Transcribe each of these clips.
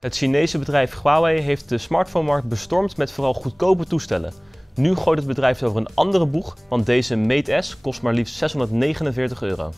Het Chinese bedrijf Huawei heeft de smartphone-markt bestormd met vooral goedkope toestellen. Nu gooit het bedrijf over een andere boeg, want deze Mate S kost maar liefst 649 euro.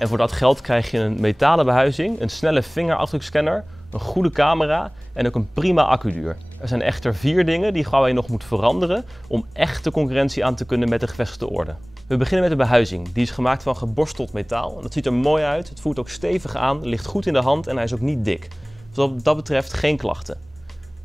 En voor dat geld krijg je een metalen behuizing, een snelle vingerafdrukscanner, een goede camera en ook een prima accuduur. Er zijn echter vier dingen die Huawei nog moet veranderen om echt de concurrentie aan te kunnen met de gevestigde orde. We beginnen met de behuizing. Die is gemaakt van geborsteld metaal. Dat ziet er mooi uit, het voelt ook stevig aan, ligt goed in de hand en hij is ook niet dik. Dus wat dat betreft geen klachten.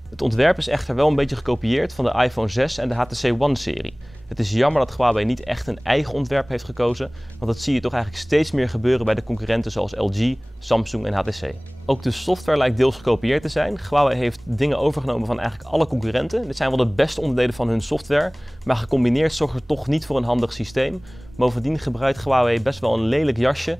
Het ontwerp is echter wel een beetje gekopieerd van de iPhone 6 en de HTC One serie. Het is jammer dat Huawei niet echt een eigen ontwerp heeft gekozen, want dat zie je toch eigenlijk steeds meer gebeuren bij de concurrenten zoals LG, Samsung en HTC. Ook de software lijkt deels gekopieerd te zijn. Huawei heeft dingen overgenomen van eigenlijk alle concurrenten. Dit zijn wel de beste onderdelen van hun software, maar gecombineerd zorgt het toch niet voor een handig systeem. Bovendien gebruikt Huawei best wel een lelijk jasje,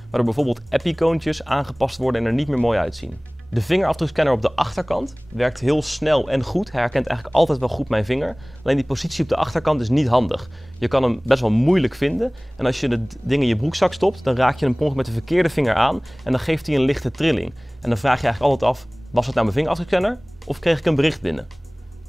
waardoor bijvoorbeeld app-icoontjes aangepast worden en er niet meer mooi uitzien. De vingerafdrukscanner op de achterkant werkt heel snel en goed. Hij herkent eigenlijk altijd wel goed mijn vinger. Alleen die positie op de achterkant is niet handig. Je kan hem best wel moeilijk vinden. En als je het ding in je broekzak stopt, dan raak je hem per met de verkeerde vinger aan. En dan geeft hij een lichte trilling. En dan vraag je eigenlijk altijd af, was het nou mijn vingerafdrukscanner of kreeg ik een bericht binnen?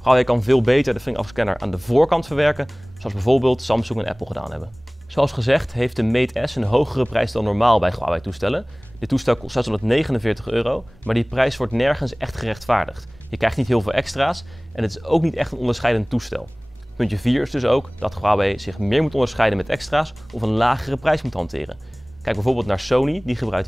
je kan veel beter de vingerafdrukscanner aan de voorkant verwerken, zoals bijvoorbeeld Samsung en Apple gedaan hebben. Zoals gezegd heeft de Mate S een hogere prijs dan normaal bij Huawei toestellen. Dit toestel kost 649 euro, maar die prijs wordt nergens echt gerechtvaardigd. Je krijgt niet heel veel extra's en het is ook niet echt een onderscheidend toestel. Puntje 4 is dus ook dat Huawei zich meer moet onderscheiden met extra's of een lagere prijs moet hanteren. Kijk bijvoorbeeld naar Sony, die gebruikt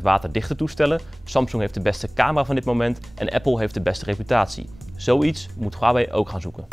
waterdichte toestellen. Samsung heeft de beste camera van dit moment en Apple heeft de beste reputatie. Zoiets moet Huawei ook gaan zoeken.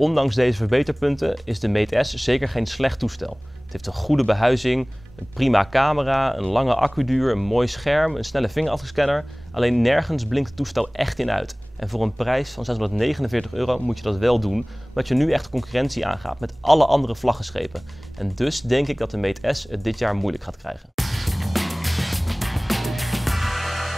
Ondanks deze verbeterpunten is de Mate S zeker geen slecht toestel. Het heeft een goede behuizing, een prima camera, een lange accuduur, een mooi scherm, een snelle vingerafdrukscanner. Alleen nergens blinkt het toestel echt in uit. En voor een prijs van 649 euro moet je dat wel doen, omdat je nu echt concurrentie aangaat met alle andere vlaggenschepen. En dus denk ik dat de Mate S het dit jaar moeilijk gaat krijgen.